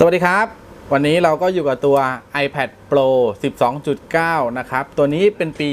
สวัสดีครับ วันนี้เราก็อยู่กับตัว iPad Pro 12.9 นะครับ ตัวนี้เป็นปี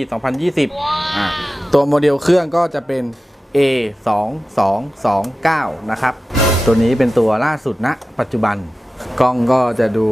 2020ตัวโมเดลเครื่องก็จะเป็น A 2 2 2 9นะครับ ตัวนี้เป็นตัวล่าสุดณปัจจุบัน กล้องก็จะดู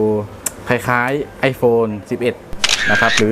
คล้ายๆ iPhone 11 นะครับ หรือ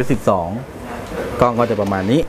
12 กล้องก็จะประมาณนี้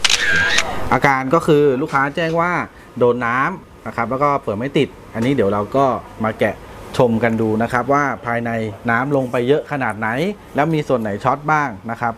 อาการก็คือลูกค้าแจ้งว่าโดนน้ำนะครับ แล้วก็เปิดไม่ติด อันนี้เดี๋ยวเราก็มาแกะ ชมกันดูนะครับว่าภายในน้ำลงไปเยอะขนาดไหน แล้วมีส่วนไหนช็อตบ้างนะครับ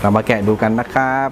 เรามาแกะดูกันนะครับ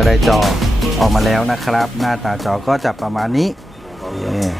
ก็ได้จอออกมาแล้วนะครับ หน้าตาจอก็จะประมาณนี้นี่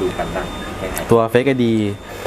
ดูกันได้แค่ไหนตัว Fake ID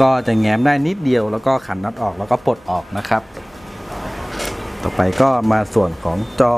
ก็จะแง้มได้นิดเดียวแล้วก็ขันน็อตออกแล้วก็ปลดออกนะครับ ต่อไปก็มาส่วนของจอ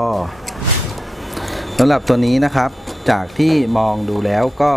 สำหรับตัวนี้นะครับ จากที่มองดูแล้วก็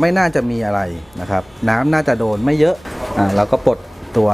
ไม่น่าจะมีอะไรนะครับ น้ำน่าจะโดนไม่เยอะอ่าเราก็ปลดตัว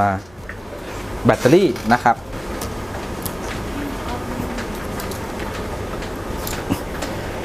แบตเตอรี่นะครับ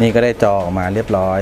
นี่ก็ได้จอออกมาเรียบร้อย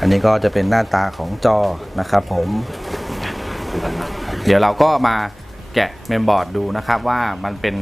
อันนี้ก็จะเป็นหน้าตาของจอนะครับผม เดี๋ยวเราก็มาแกะเมมบอร์ดดูนะครับว่ามันเป็น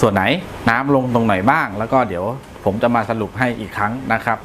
ส่วนไหนน้ำลงตรงไหนบ้าง แล้วก็เดี๋ยวผมจะมาสรุปให้อีกครั้งนะครับ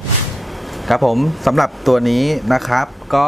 ครับผมสำหรับตัวนี้นะครับ ก็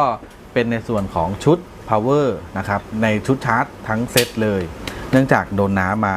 เป็นในส่วนของชุด power นะครับ ในชุดชาร์จทั้งเซตเลย เนื่องจากโดนน้ำมา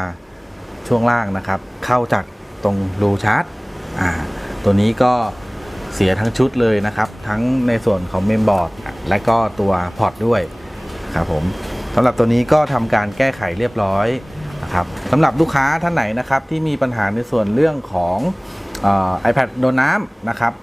ช่วงล่างนะครับ เข้าจากตรงรูชาร์จอ่า ตัวนี้ก็เสียทั้งชุดเลยนะครับ ทั้งในส่วนของเมมบอร์ดและก็ตัวพอร์ตด้วยครับผมสำหรับตัวนี้ก็ทำการแก้ไขเรียบร้อยนะครับสำหรับลูกค้าท่านไหนนะครับที่มีปัญหาในส่วนเรื่องของเอ่อ iPad โดนน้ำนะครับ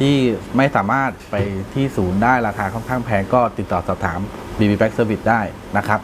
ที่ไม่สามารถไปที่ศูนย์ได้ราคาค่อนข้างแพงก็ติดต่อสอบถาม BB Back Service ได้นะครับ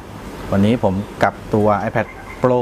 วันนี้ผมกับตัว iPad Pro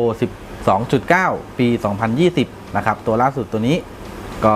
12.9 ปี 2020 นะครับ ตัวล่าสุดตัวนี้ ก็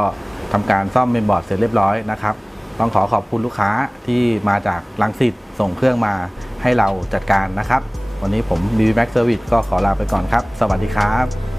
ทำการซ่อมเมนบอร์ดเสร็จเรียบร้อยนะครับ ต้องขอขอบคุณลูกค้าที่มาจากลังสิตส่งเครื่องมาให้เราจัดการนะครับ วันนี้ผม BB Max Service ก็ขอลาไปก่อนครับ สวัสดีครับ